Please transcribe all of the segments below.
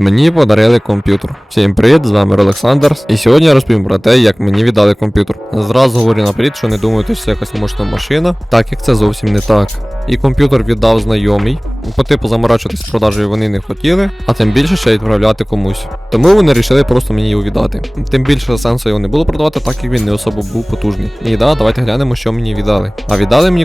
Мені подарили комп'ютер. Всім привіт, з вами Олександр. І сьогодні я розповім про те, як мені віддали комп'ютер. Зразу говорю наперед, що не думайте, що це якась мощна машина, так як це зовсім не так. І комп'ютер віддав знайомий. По типу заморачуватись з продажею вони не хотіли, а тим більше ще відправляти комусь. Тому вони вирішили просто мені його віддати. Тим більше сенсу його не було продавати, так як він не особо був потужний. І да, давайте глянемо, що мені віддали. А віддали мені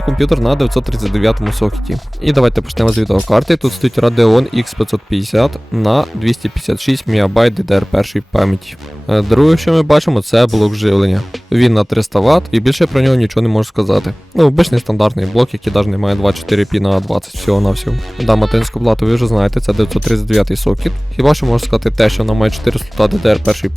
комп'ютер на 939 сокеті. І давайте почнемо з відеокарти. Тут стоїть Radeon X550 на 256 МБ DDR1 пам'яті. Е, Друге, що ми бачимо, це блок живлення. Він на 300 Вт і більше про нього нічого не можу сказати. Ну, обичний стандартний блок, який навіть не має 24 пі на 20 всього на всього. Да, материнську плату ви вже знаєте, це 939 сокет. Хіба що можу сказати те, що вона має 4 слота DDR1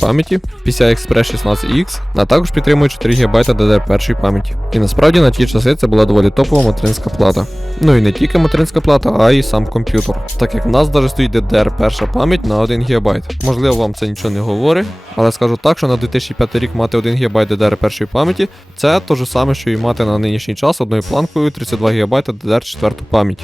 пам'яті, PCI Express 16X, а також підтримує 4 ГБ DDR1 пам'яті. І насправді на ті часи це була доволі топова материнська плата. Ну і не тільки материнська плата, а й сам комп'ютер. Так як в нас навіть стоїть DDR перша пам'ять на 1 ГБ. Можливо, вам це нічого не говорить, але скажу так, що на 2005 рік мати 1 ГБ DDR першої пам'яті це те ж саме, що і мати на нинішній час одною планкою 32 ГБ DDR 4 пам'ять.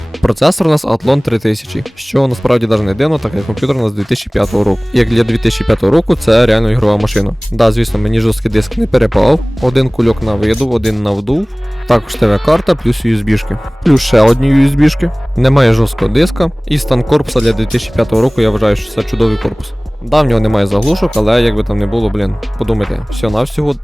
Процесор у нас Athlon 3000, що насправді навіть не дивно, так як комп'ютер у нас 2005 року. Як для 2005 року це реально ігрова машина. Да, звісно, мені жорсткий диск не перепав. Один кульок на видув, один на вдув. Також ТВ-карта плюс USB-шки. Плюс ще одні USB-шки. Немає жорсткого диска. І стан корпуса для 2005 року я вважаю, що це чудовий корпус. Да, в нього немає заглушок, але як би там не було, блін, подумайте, все навсього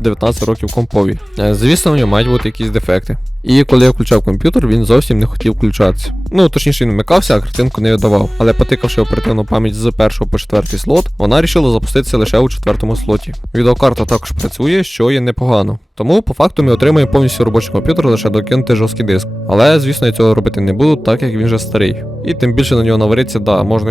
19 років компові. Е, Звісно, в нього мають бути якісь дефекти. І коли я включав комп'ютер, він зовсім не хотів включатися. Ну, точніше, він вмикався, а картинку не видавав. Але потикавши оперативну пам'ять з першого по четвертий слот, вона вирішила запуститися лише у четвертому слоті. Відеокарта також працює, що є непогано. Тому по факту ми отримаємо повністю робочий комп'ютер лише докинути жорсткий диск. Але, звісно, я цього робити не буду, так як він вже старий. І тим більше на нього навариться, да, можна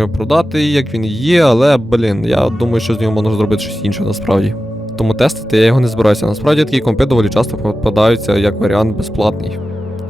його продати, як він є, але, блін, я думаю, що з нього можна зробити щось інше насправді. Тому тестити я його не збираюся. Насправді такі компи доволі часто попадаються як варіант безплатний.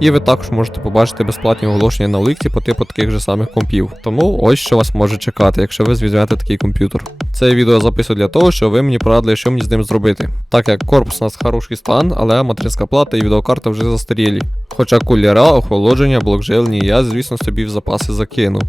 І ви також можете побачити безплатні оголошення на ликті по типу таких же самих компів. Тому ось що вас може чекати, якщо ви візьмете такий комп'ютер. Це відео я записую для того, щоб ви мені порадили, що мені з ним зробити. Так як корпус у нас хороший стан, але материнська плата і відеокарта вже застарілі. Хоча кулера, охолодження, блок живлення я, звісно, собі в запаси закину.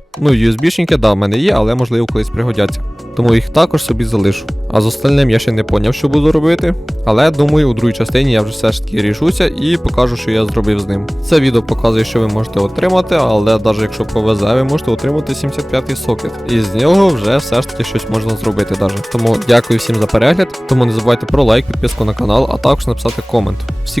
Ну, USB-шники, да, в мене є, але можливо колись пригодяться. Тому їх також собі залишу. А з остальним я ще не поняв, що буду робити. Але думаю, у другій частині я вже все ж таки рішуся і покажу, що я зробив з ним. Це відео показує, що ви можете отримати, але навіть якщо повезе, ви можете отримати 75-й сокет. І з нього вже все ж таки щось можна зробити. Даже. Тому дякую всім за перегляд. Тому не забувайте про лайк, підписку на канал, а також написати комент. Всі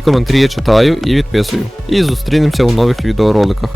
коментарі я читаю і відписую. І зустрінемося у нових відеороликах.